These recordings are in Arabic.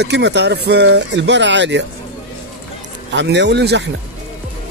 كما تعرف آه، البارة عالية. عملناه ونجحنا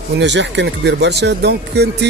والنجاح كان كبير برشا. دونك انت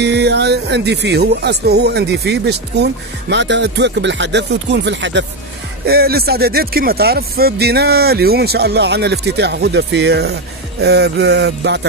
عندي فيه. هو أصله هو عندي فيه باش تكون معناتها تواكب الحدث وتكون في الحدث. آه، الاستعدادات كما تعرف بدينا اليوم إن شاء الله عندنا الافتتاح غدا في آه، بعد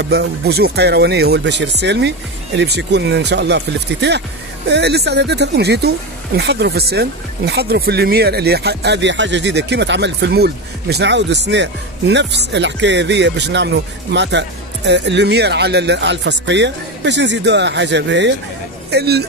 بوجوه قيروانية هو البشير السالمي اللي باش يكون إن شاء الله في الافتتاح. الاستعدادات هكم جيتوا نحضروا في السن نحضروا في اللوميير اللي هذه حاجة جديدة. كما تعمل في المولد. باش نعاودوا السنة نفس الحكاية هذه باش نعملوا معناتها اللوميير على على الفسقية. باش نزيدوها حاجة باهيه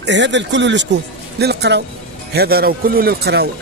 هذا الكل لشكون؟ للقراو. هذا راهو كله للقراوه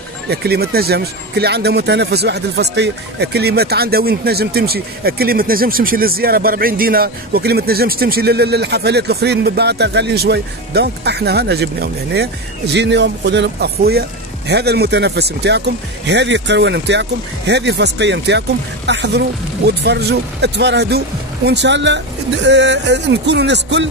اللي ما تنجمش اللي عندها متنفس واحد الفسقيه اللي ما عندها وين تنجم تمشي اللي ما تنجمش تمشي للزيارة ب 40 دينار اللي ما تنجمش تمشي للحفلات الأخرين بعدها غاليين شوي. دونك إحنا هنا جبناهم لهنا جيناهم قلنا لهم أخويا هذا المتنفس نتاعكم هذه القروان نتاعكم هذه الفسقية نتاعكم احضروا وتفرجوا تفرهدوا وإن شاء الله آه، نكونوا الناس كل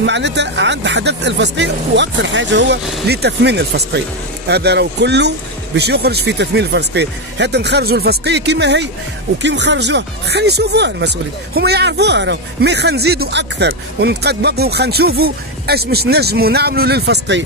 معناتها عند حدث الفسقيه وأكثر حاجة هو لتثمين الفسقية. هذا راهو كله باش يخرج في تثمين الفسقيه حتى نخرجوا الفسقيه كما هي وكيما خرجوها خلي يشوفوها المسؤولين. هما يعرفوها راهو مي خلينا نزيدوا أكثر. ونتقدموا وخلينا نشوفوا أش مش نجموا نعملوا للفسقيه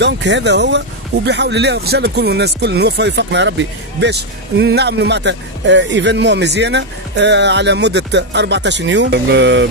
donc هذا هو وبحول الله ان شاء الله نكونوا الناس الكل نوفى يوفقنا ربي باش نعملوا معناتها événement مزيانة آه، على مدة 14 يوم.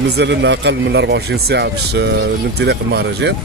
مازال لنا أقل من 24 ساعة باش آه، المهرجان.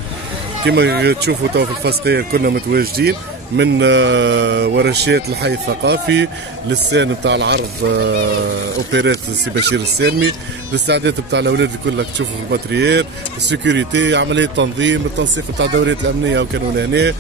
كما تشوفوا تو في الفاسقيه كنا متواجدين. من آه، ورشات الحي الثقافي للسان نتاع العرض آه، اوبيرات سي بشير السالمي الاستعداد نتاع الأولاد الكل تشوفوا في ال matériel ال sécurité عملية تنظيم التنسيق نتاع الدوريات الأمنية وكانوا لهنا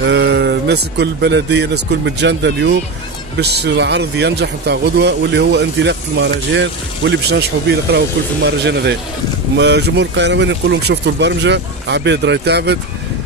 الناس الكل البلدية الناس الكل متجندة اليوم باش العرض ينجح نتاع غدوة واللي هو انطلاقه المهرجان واللي باش ننجحوا به نقراو الكل في المهرجان هذا. جمهور القيروان نقول لهم شفتوا البرمجة عباد راهي تعبت. آه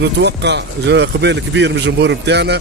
نتوقع اقبال كبير من الجمهور نتاعنا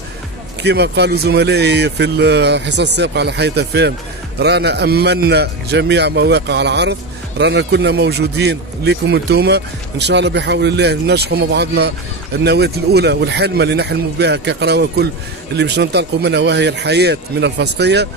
كما قالوا زملائي في الحصص السابقة على حياة FM رانا أمنا جميع مواقع العرض رانا كنا موجودين لكم أنتم إن شاء الله بحول الله ننجحوا مع بعضنا النواه الأولى والحلمة اللي نحلموا بها كقراوة كل اللي باش ننطلقوا منها وهي الحياة من الفسقية.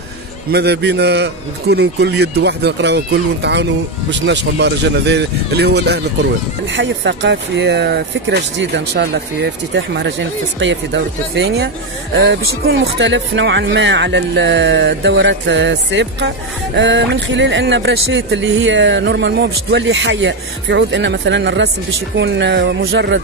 ماذا بينا نكونوا كل يد واحدة نقراو كل ونتعاونوا باش نشحوا المهرجان هذا اللي هو الأهل القروان. الحي الثقافي آه، فكرة جديدة إن شاء الله في افتتاح مهرجان الفسقية في دورته الثانية آه، باش يكون مختلف نوعا ما على الدورات السابقة آه، من خلال أن ورشات اللي هي normalement باش تولي حية في عوض أن مثلا الرسم باش يكون مجرد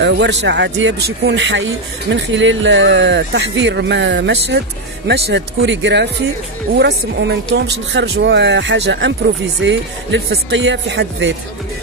ورشة عادية باش يكون حي من خلال تحضير مشهد مشهد كوريغرافي ورسم أو mime باش نخرجوا حاجة improvisée للفسقية في حد ذاته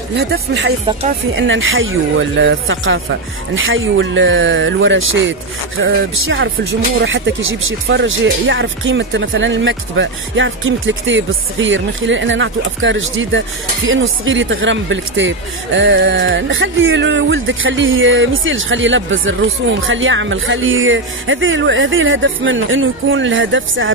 الهدف من الحي الثقافي أن نحيوا الثقافة نحيوا الورشات. باش يعرف الجمهور حتى كي يجي باش يتفرج يعرف قيمة مثلا المكتبة يعرف قيمة الكتاب الصغير من خلال أن نعطوا أفكار جديدة في أنه الصغير يتغرم بالكتاب. آه نخلي ولدك خليه ميسالش خليه يلبس الرسوم خليه يعمل خليه هذا هذا الهدف منه إنه يكون الهدف ساعه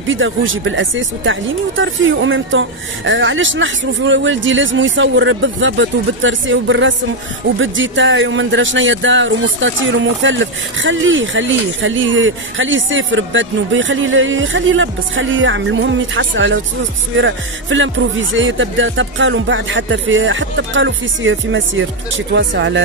بيداغوجي بالأساس وتعليمي وترفيهي أو ميم طون آه علاش نحصروا في والدي لازم يصور بالضبط وبالترسي وبالرسم وبال détail وما ندري شنيا دار ومستطيل ومثلث. خليه خليه خليه خليه يسافر ببدنه خليه خليه يلبس خليه يعمل. المهم يتحصل على تصويره في ال improvisé. تبدا تبقى له من بعد حتى في حتى تبقى له في في مسيرته. باش على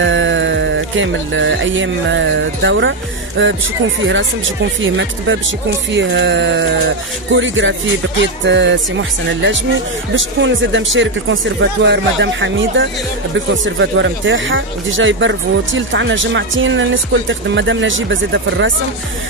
كامل أيام الدورة آه، باش يكون فيه رسم باش يكون فيه مكتبة باش يكون فيه آه، كوريغرافي بقيه آه، سي محسن اللجمي باش تكون زاد مشارك الكونسيرفاتوار مدام حميدة بالكونسيرفاتوار نتاعها déjà يبرفوا تيلت عندنا جماعتين الناس الكل تخدم مدام نجيبة زادة في الرسم.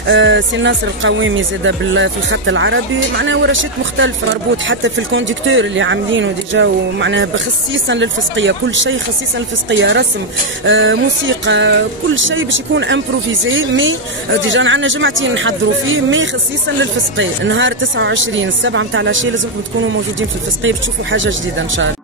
آه سي ناصر القوامي زادة في الخط العربي. معناها ورشات مختلفه مربوط حتى في ال conducteur اللي عاملينه déjà. ومعناها خصيصا للفسقية كل شيء خصيصا للفسقيه رسم آه موسيقى كل شيء باش يكون improvisé mais déjà عندنا جماعتين نحضروا فيه. mais خصيصا للفسقية. نهار 29 السبعة نتاع العشية لازمكم تكونوا موجودين في الفسقيه باش تشوفوا حاجة جديدة إن شاء الله.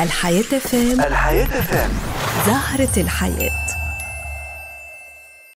الحياة فام الحياة فام زهرة الحياة.